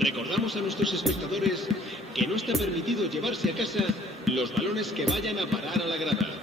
Recordamos a nuestros espectadores que no está permitido llevarse a casa los balones que vayan a parar a la grada.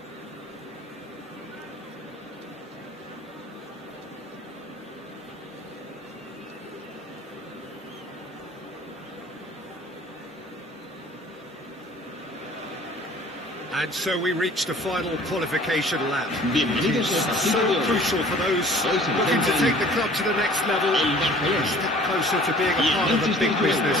And so we reach the final qualification lap. So partido de hoy. crucial for those looking to take the club to the next level. A step closer to being a part of the big business.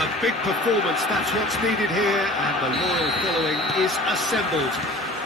A big performance, that's what's needed here, and the loyal following is assembled,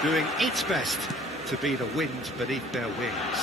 doing its best to be the wind beneath their wings.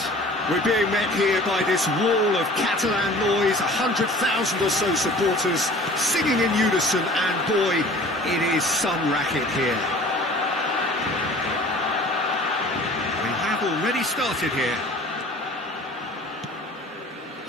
We're being met here by this wall of Catalan noise, 100,000 or so supporters singing in unison, and boy, it is some racket here. We have already started here.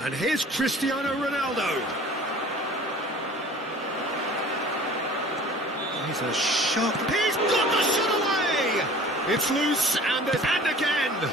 And here's Cristiano Ronaldo. He's a sharp... He's got the shot away! It's loose, and there's... And again!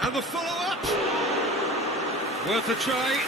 And the follow-up! Worth a try,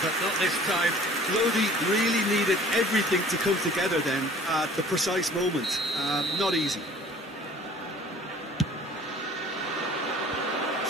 but not this time. Lodi really needed everything to come together then at the precise moment. Um, not easy.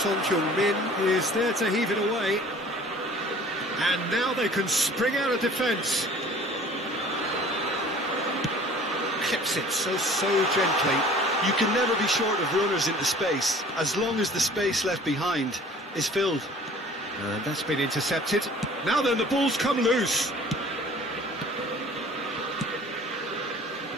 Son Heung-min is there to heave it away. And now they can spring out of defence. Clips it so, so gently. You can never be short of runners into space, as long as the space left behind is filled. And that's been intercepted. Now then, the ball's come loose.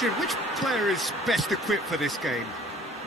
Jim, which player is best equipped for this game?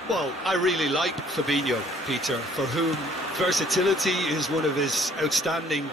Well, I really like Fabinho, Peter, for whom versatility is one of his outstanding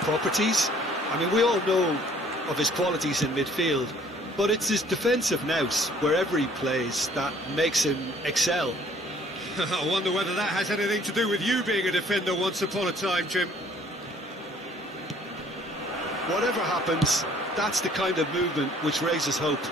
properties. I mean, we all know of his qualities in midfield, but it's his defensive nous, wherever he plays, that makes him excel. I wonder whether that has anything to do with you being a defender once upon a time, Jim. Whatever happens, that's the kind of movement which raises hope.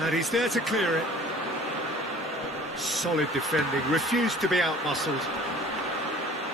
And he's there to clear it. Solid defending, refused to be outmuscled.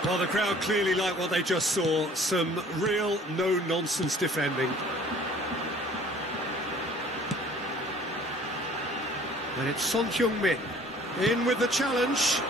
Well, the crowd clearly like what they just saw. Some real no-nonsense defending. And it's Son Heung-min. In with the challenge.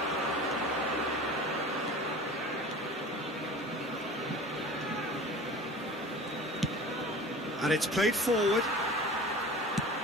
And it's played forward.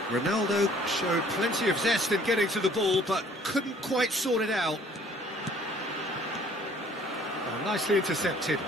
Ronaldo showed plenty of zest in getting to the ball, but couldn't quite sort it out. Oh, nicely intercepted.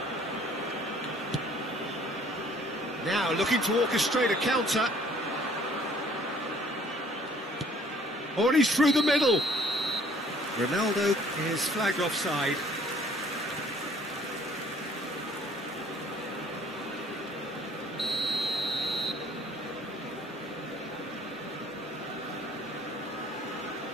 Now looking to orchestrate a counter. Oh, he's through the middle. Ronaldo is flagged offside.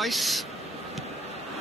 Rice.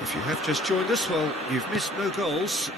If you have just joined us, well, you've missed no goals.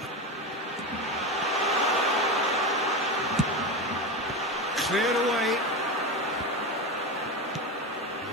Cleared away.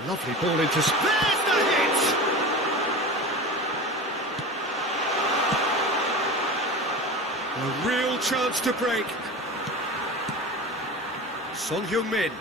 Lovely ball into... There's the hit! A real chance to break. Son Heung-min.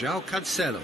João Cancelo.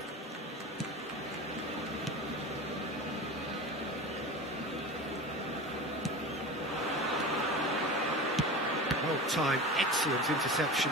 Well timed, excellent interception.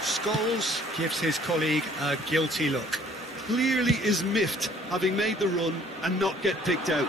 Scholes gives his colleague a guilty look. Clearly is miffed having made the run and not get picked out.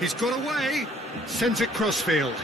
He's got away, sends it crossfield.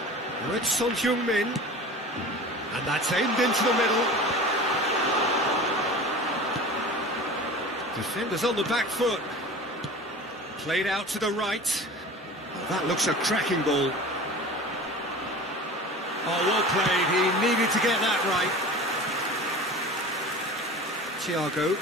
Now it's Son Heung-min, and that's aimed into the middle. Defenders on the back foot. Played out to the right. Oh, that looks a cracking ball. Oh, well played. He needed to get that right. Thiago.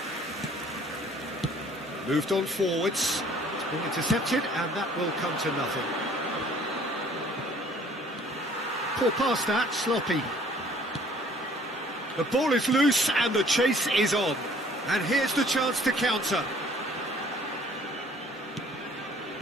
Moved on forwards. It's been intercepted, and that will come to nothing. Poor pass that, sloppy. The ball is loose, and the chase is on. And here's the chance to counter.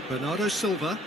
Bernardo Silva.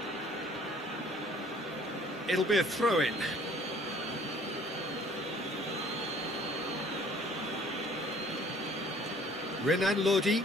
It'll be a throw-in. Renan Lodi.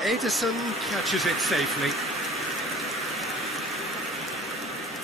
Ederson catches it safely.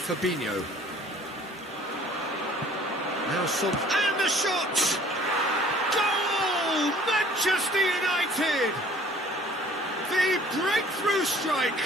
Fabinho. Now some... And the shot! Goal! Manchester United! The breakthrough strike!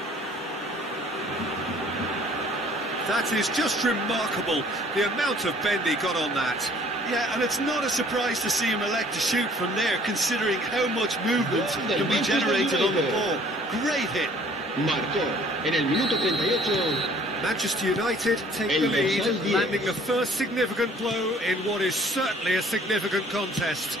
That is just remarkable, the amount of bend he got on that. Yeah, and it's not a surprise to see him elect to shoot from there, considering how much movement can be generated on the ball. Great hit. Marcó en el minuto 38 Manchester United take the lead, landing the first significant blow in what is certainly a significant contest.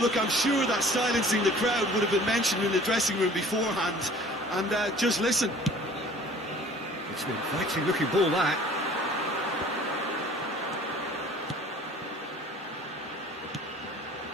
Look, I'm sure that silencing the crowd would have been mentioned in the dressing room beforehand. And uh, just listen. It's an inviting looking ball, that.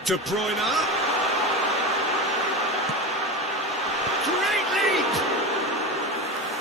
De Bruyne. Great lead!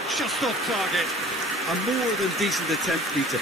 Just off target. A more than decent attempt, Peter.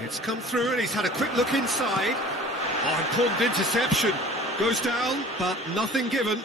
It's come through and he's had a quick look inside. Oh, important interception. Goes down, but nothing given.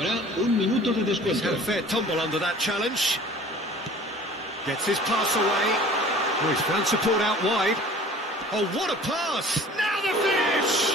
habrá un minuto de He's had a fair tumble under that challenge. Gets his pass away. Oh, he's found support out wide. Oh, what a pass! Now the finish!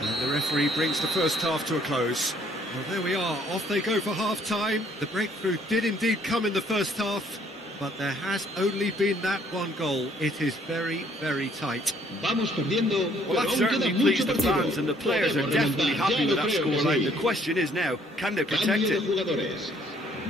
And the referee brings the first half to a close. Well, there we are. Off they go for half-time. The breakthrough did indeed come in the first half, but there has only been that one goal. It is very, very tight. Vamos perdiendo, Well, that certainly pleased the fans, and the players are definitely happy with that creo scoreline. The question is now, can they protect it?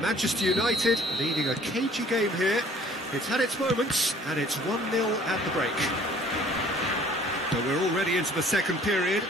Manchester United leading a cagey game here. It's had its moments, and it's 1-0 at the break. But we're already into the second period.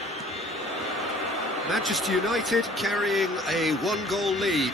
Manchester United carrying a one-goal lead.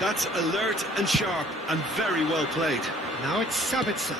That's alert and sharp and very well played. Now it's Sabitzer.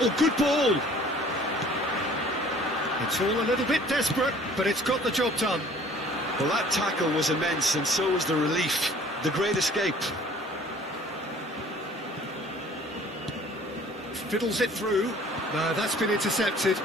Oh, good ball! It's all a little bit desperate, but it's got the job done. Well, that tackle was immense, and so was the relief. The great escape. Fiddles it through. No, that's been intercepted.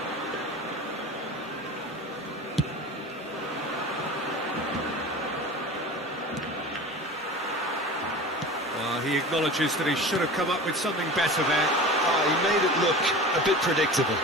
Well, he acknowledges that he should have come up with something better there. Ah, he made it look a bit predictable.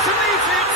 to meet it!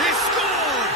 He scored!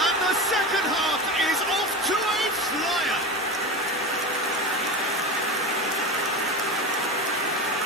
And the second half is off to a flyer!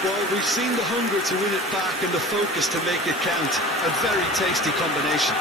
Well, we've seen the hunger to win it back and the focus to make it count. A very tasty combination.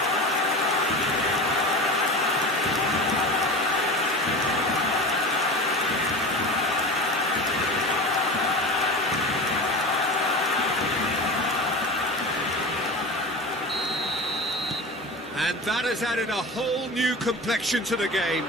And that has added a whole new complexion to the game.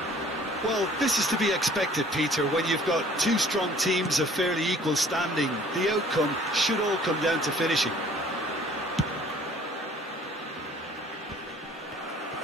Well, this is to be expected, Peter, when you've got two strong teams of fairly equal standing. The outcome should all come down to finishing.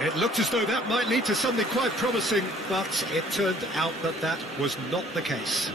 It looked as though that might lead to something quite promising, but it turned out that that was not the case.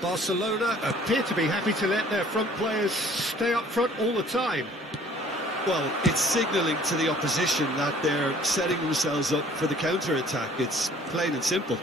Barcelona appear to be happy to let their front players stay up front all the time. Well, it's signalling to the opposition that they're setting themselves up for the counter-attack. It's plain and simple.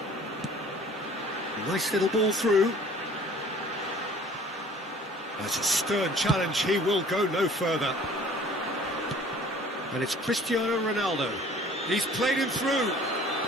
Nice little ball through. That's a stern challenge. He will go no further. And it's Cristiano Ronaldo. He's played him through.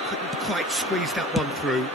Couldn't quite squeeze that one through.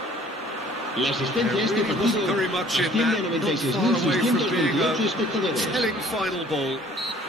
La asistencia a este There really wasn't very much in that. a Not far away from being 96.628 a espectadores. telling final ball.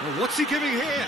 Well, what's he giving here?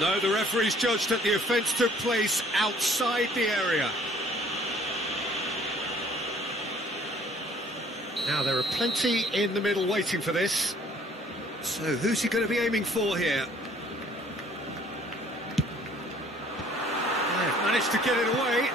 No, the referee's judged that the offence took place outside the area. Now, there are plenty in the middle waiting for this. So, who's he going to be aiming for here? They've managed to get it away.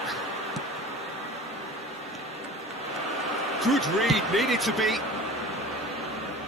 Good read, needed to be.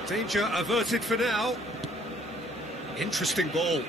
Danger averted for now. Interesting ball.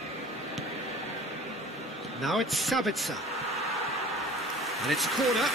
Now it's Sabitzer. And it's a corner.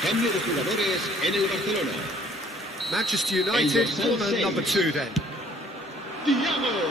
Cambio de jugadores en el Barcelona. Manchester United, dorsal corner seis. number two then. Diago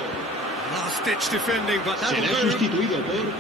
Last-ditch defending, but that'll será do. sustituido por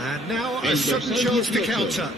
And now a El sudden chance to counter.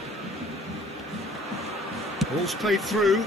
Ball's played through.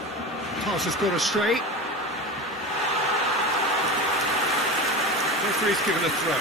Pass has gone astray. Referee's given a throw.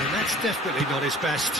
And that's definitely not his best.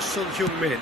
Son Heung-min.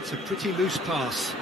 It's a pretty loose pass.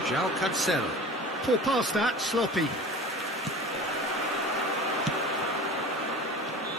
João Cancelo. Poor pass that, sloppy.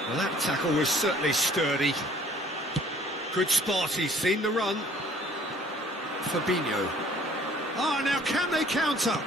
Well, that tackle was certainly sturdy. Good spot, he's seen the run. Fabinho. Ah, now can they counter?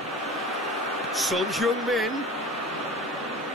Son Heung-min.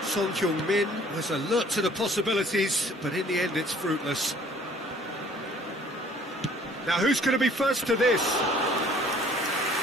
Son Heung-min was alert to the possibilities, but in the end it's fruitless. Now who's going to be first to this?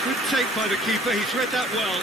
Good take by the keeper, he's read that well.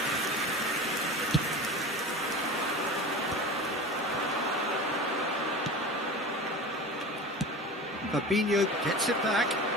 Fabinho gets it back.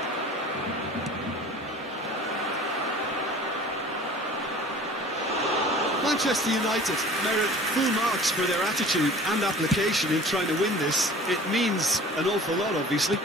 Manchester United merit full marks for their attitude and application in trying to win this. It means an awful lot, obviously.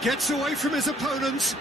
Gets away from his opponents.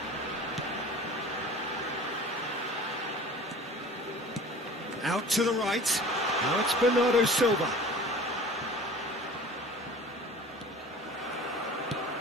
Out to the right. Now it's Bernardo Silva.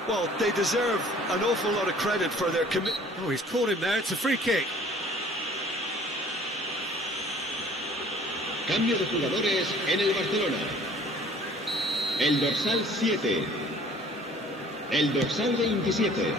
Well, they deserve an awful lot of credit for their commitment. Oh, he's caught him there. It's a free kick. Cambio de jugadores en el Barcelona. El dorsal 7. El dorsal 27.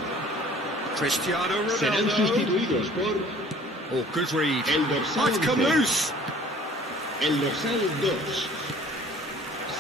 Cristiano Serán Ronaldo. sustituidos por Oh, good read. El dorsal Might come 11. loose. el dorsal 2.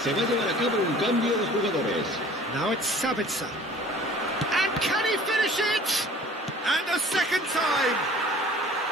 Se va a llevar a cabo un cambio de jugadores. Now it's Sabitzer. And can he finish it? And a second time.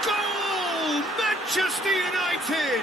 Goal! Manchester United!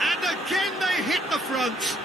And again they hit the front.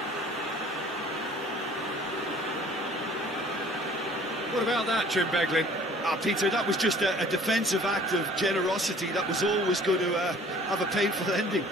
What about that, Jim Beglin? Ah, Peter, that was just a, a defensive act of generosity that was always going to uh, have a painful ending.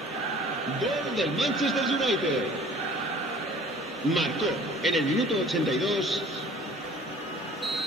Gol del Manchester United. Marcó en el minuto 82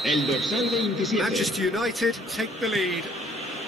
el dorsal 27. Manchester United take the lead.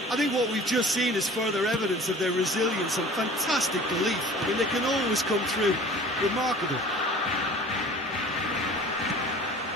I think what we've just seen is further evidence of their resilience and fantastic belief. I mean, they can always come through. Remarkable.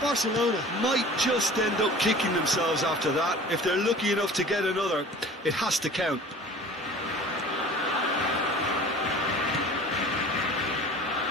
Barcelona might just end up kicking themselves after that. If they're lucky enough to get another, it has to count.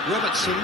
Robertson.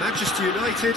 Manchester United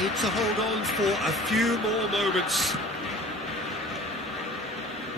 need to hold on for a few more moments.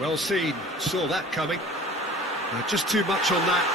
Well seen, saw that coming. Uh, just too much on that.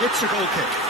It's a goal kick.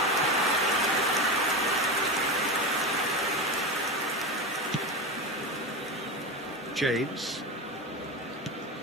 James.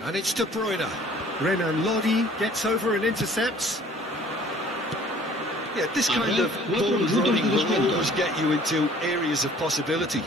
And it's De Bruyne. Renan Lodi gets over and intercepts. Yeah, this kind of bold running will always get you into areas of possibility.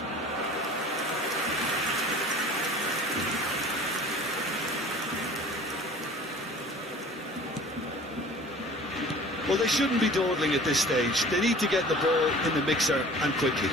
Well, they shouldn't be dawdling at this stage. They need to get the ball in the mixer and quickly.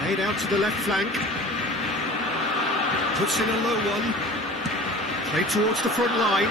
Played out to the left flank. Puts in a low one. Played towards the front line.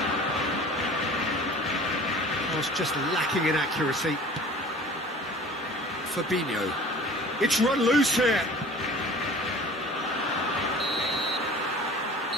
Oh, Was just lacking in accuracy. Fabinho. It's run loose here.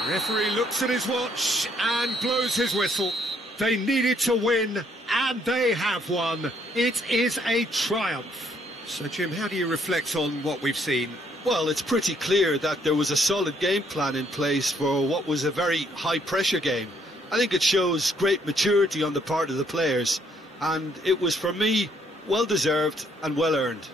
Referee looks at his watch and blows his whistle. They needed to win, and they have won. It is a triumph. So, Jim, how do you reflect on what we've seen? Well, it's pretty clear that there was a solid game plan in place for what was a very high-pressure game. I think it shows great maturity on the part of the players, and it was, for me, well-deserved and well-earned.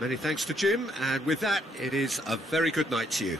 Many thanks to Jim, and with that, it is a very good night to you.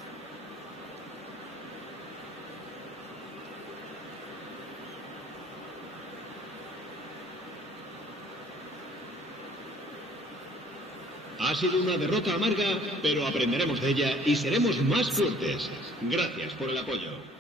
Ha sido una derrota amarga, pero aprenderemos de ella y seremos más fuertes. Gracias por el apoyo.